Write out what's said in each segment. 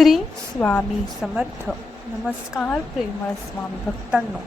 श्री स्वामी समर्थ. नमस्कार प्रेमळ स्वामी भक्तांनो.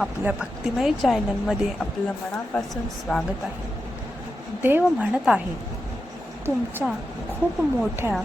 आपल्या भक्तिमय चॅनलमध्ये आपलं मनापासून स्वागत आहे. देव म्हणत आहे तुमच्या खूप मोठ्या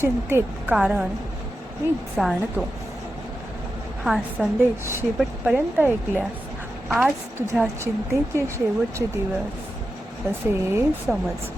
चिंतेत कारण मी जाणतो. हा संदेश शेवटपर्यंत ऐकल्यास आज तुझ्या चिंतेचे शेवटचे दिवस असे समज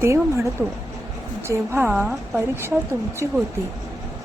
देव म्हणतो जेव्हा परीक्षा तुमची होती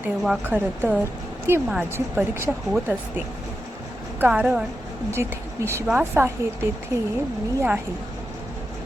तेव्हा खरं तर ती माझी परीक्षा होत असते. कारण जिथे विश्वास आहे तेथे मी आहे.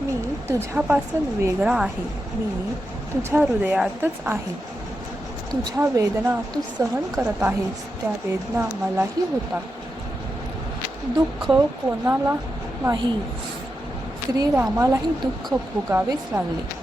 मी तुझ्यापासून वेगळा आहे. मी तुझ्या हृदयातच आहे. तुझ्या वेदना तू सहन करत आहेस. त्या वेदना मलाही होतात दुःख कोणाला नाही. श्रीरामालाही दुःख भोगावेच लागले.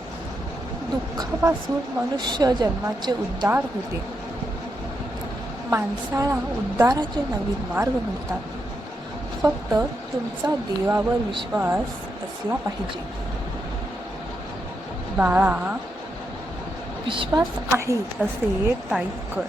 दुःखापासून मनुष्य जन्माचे उद्धार होते. माणसाला उद्धाराचे नवीन मार्ग मिळतात. फक्त तुमचा देवावर विश्वास असला पाहिजे. बाळा विश्वास आहे असे टाईप कर.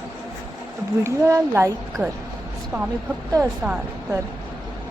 व्हिडिओला लाईक कर. स्वामी भक्त असाल तर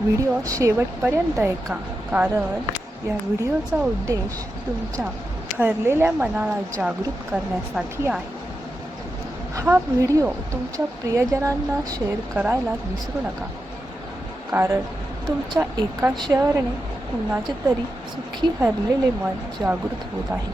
व्हिडिओ शेवटपर्यंत ऐका. कारण या व्हिडिओचा उद्देश तुमच्या ठरलेल्या मनाला जागृत करण्यासाठी आहे. हा व्हिडिओ तुमच्या प्रियजनांना शेअर करायला विसरू नका. कारण तुमच्या एका शेअरने कुणाचे तरी सुखी हरलेले मन जागृत होत आहे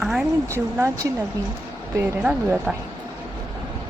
आणि जीवनाची नवीन प्रेरणा मिळत आहे.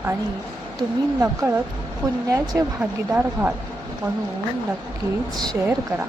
आणि तुम्ही नकळत पुण्याचे भागीदार व्हाल म्हणून नक्कीच शेअर करा.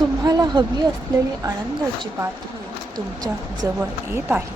तुम्हाला हवी असलेली आनंदाची बातमी तुमच्या जवळ येत आहे.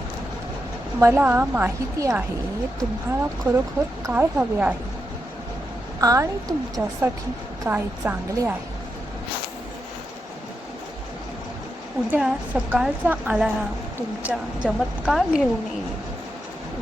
मला माहिती आहे तुम्हाला खरोखर काय हवे आहे आणि तुमच्यासाठी काय चांगले आहे. उद्या सकाळचा अलाराम तुमच्या चमत्कार घेऊन येईल.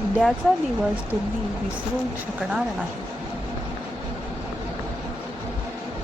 उद्याचा दिवस तुम्ही विसरू शकणार नाही.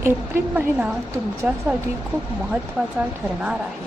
एप्रिल महिना तुमच्यासाठी खूप महत्त्वाचा ठरणार आहे.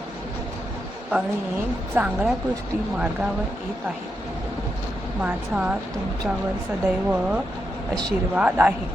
आणि चांगल्या गोष्टी मार्गावर येत आहेत. माझा तुमच्यावर सदैव आशीर्वाद आहे.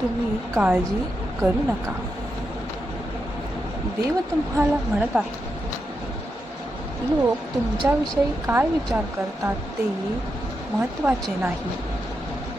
तुम्ही काळजी करू नका. देव तुम्हाला म्हणत आहे. लोक तुमच्याविषयी काय विचार करतात ते महत्त्वाचे नाही.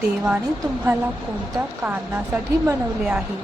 देवाने तुम्हाला कोणत्या कारणासाठी बनवले आहे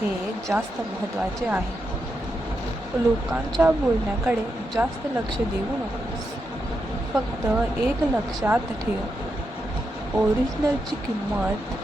हे जास्त महत्त्वाचे आहे. लोकांच्या बोलण्याकडे जास्त लक्ष देऊ नकोस. फक्त एक लक्षात ठेव. ओरिजिनलची किंमत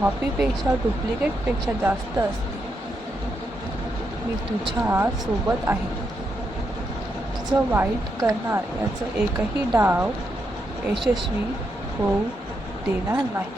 कॉपीपेक्षा डुप्लिकेटपेक्षा जास्त असते. मी तुझ्या सोबत आहे. तुझं वाईट करणार याचं एकही डाव यशस्वी होऊ देणार नाही.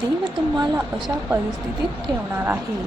देव तुम्हाला अशा परिस्थितीत ठेवणार आहे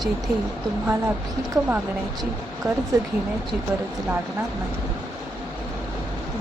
जेथे तुम्हाला भीक मागण्याची कर्ज घेण्याची गरज लागणार नाही.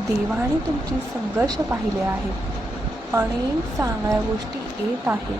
देवाने तुमचे संघर्ष पाहिले आहेत अनेक चांगल्या गोष्टी येत आहेत.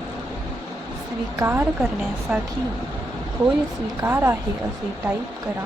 स्वीकार करण्यासाठी होय स्वीकार आहे असे टाईप करा.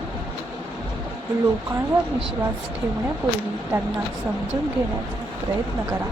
लोकांवर विश्वास ठेवण्यापूर्वी त्यांना समजून घेण्याचा प्रयत्न करा.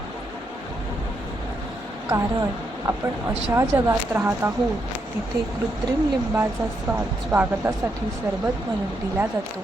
कारण आपण अशा जगात राहत आहोत तिथे कृत्रिम लिंबाचा स्वाद स्वागतासाठी सरबत म्हणून दिला जातो.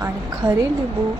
आणि खरे लिंबू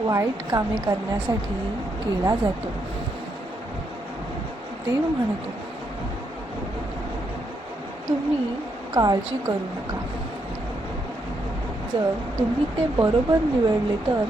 वाईट कामे करण्यासाठी केला जातो. देव म्हणतो तुम्ही काळजी करू नका. जर तुम्ही ते बरोबर निवडले तर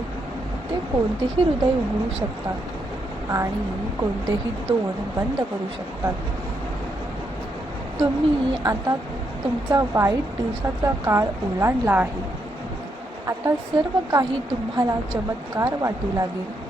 ते कोणतेही हृदय उघडू शकतात. आणि कोणतेही तोंड बंद करू शकतात. तुम्ही आता तुमचा वाईट दिवसाचा काळ ओलांडला आहे. आता सर्व काही तुम्हाला चमत्कार वाटू लागेल.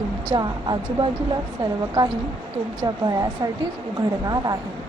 तुमच्या आजूबाजूला सर्व काही तुमच्या भयासाठीच उघडणार आहे.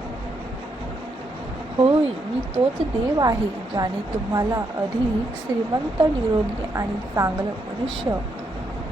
होय मी तोच देव आहे ज्याने तुम्हाला अधिक श्रीमंत निरोगी आणि चांगलं मनुष्य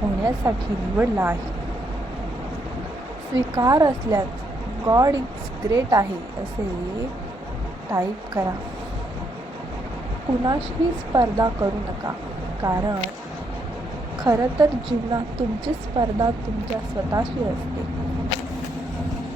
होण्यासाठी निवडलं आहे. स्वीकार असल्यास गॉड इज ग्रेट आहे असे टाईप करा. कुणाशीही स्पर्धा करू नका कारण खरं तर जीवनात तुमची स्पर्धा तुमच्या स्वतःशी असते.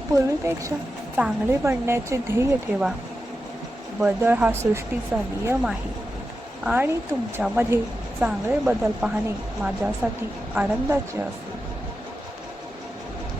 पूर्वीपेक्षा चांगले बनण्याचे ध्येय ठेवा. बदल हा सृष्टीचा नियम आहे आणि तुमच्यामध्ये चांगले बदल पाहणे माझ्यासाठी आनंदाचे असेल.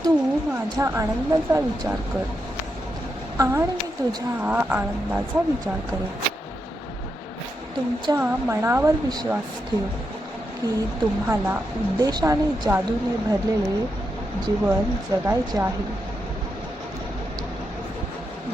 तू माझ्या आनंदाचा विचार कर. आणि मी तुझ्या आनंदाचा विचार करेन. तुमच्या मनावर विश्वास ठेव की तुम्हाला उद्देशाने जादूने भरलेले जीवन जगायचे आहे.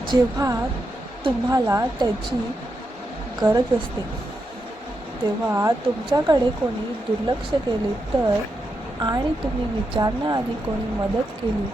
जेव्हा तुम्हाला त्याची गरज असते तेव्हा तुमच्याकडे कोणी दुर्लक्ष केले तर आणि तुम्ही विचारण्याआधी कोणी मदत केली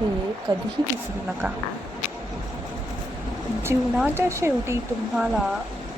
हे कधीही विसरू नका. जीवनाच्या शेवटी तुम्हाला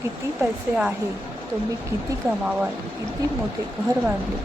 किती पैसे आहे तुम्ही किती कमावाल किती मोठे घर बांधले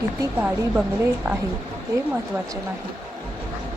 किती गाडी बंगले आहे हे महत्त्वाचे नाही.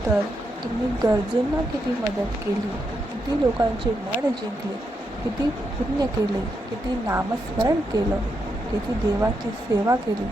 तर तुम्ही गरजूंना किती मदत केली किती लोकांचे मन जिंकले किती पुण्य केले किती नामस्मरण केलं किती देवाची सेवा केली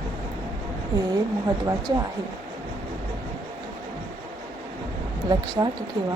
हे महत्त्वाचे आहे. लक्षात ठेवा.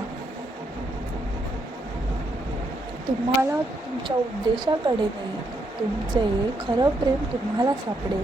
तुम्हाला तुमच्या उद्देशाकडे नाही तुमचे खरं प्रेम तुम्हाला सापडेल.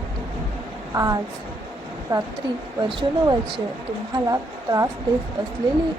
आज रात्री वर्षानुवर्ष तुम्हाला त्रास देत असलेली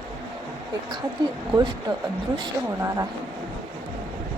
एखादी गोष्ट अदृश्य होणार आहे.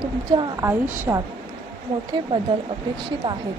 तुमच्या आयुष्यात मोठे बदल अपेक्षित आहेत.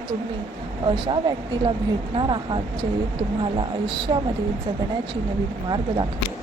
तुम्ही अशा व्यक्तीला भेटणार आहात जे तुम्हाला आयुष्यामध्ये जगण्याची नवीन मार्ग दाखवेल.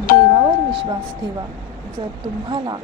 देवावर विश्वास ठेवा. जर तुम्हाला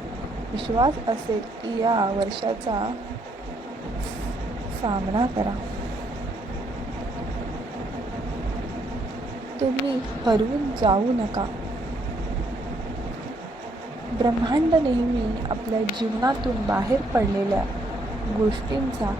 विश्वास असेल की या वर्षाचा सामना करा. तुम्ही हरवून जाऊ नका. ब्रह्मांड नेहमी आपल्या जीवनातून बाहेर पडलेल्या गोष्टींचा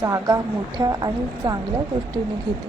जागा मोठ्या आणि चांगल्या गोष्टीने घेते.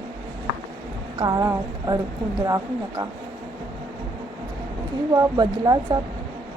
काळात अडकून राहू नका. किंवा बदलाचा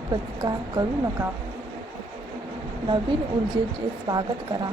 प्रतिकार करू नका. नवीन ऊर्जेचे स्वागत करा.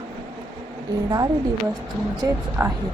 येणारे दिवस तुमचेच आहेत.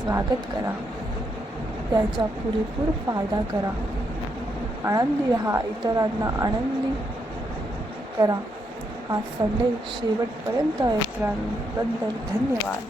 स्वागत करा. त्याचा पुरेपूर फायदा करा. आनंदी राहा इतरांना आनंदी करा. हा संडे शेवटपर्यंत ऐकल्याबद्दल धन्यवाद.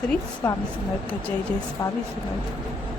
श्री स्वामी समर्थ. जय जय स्वामी समर्थ.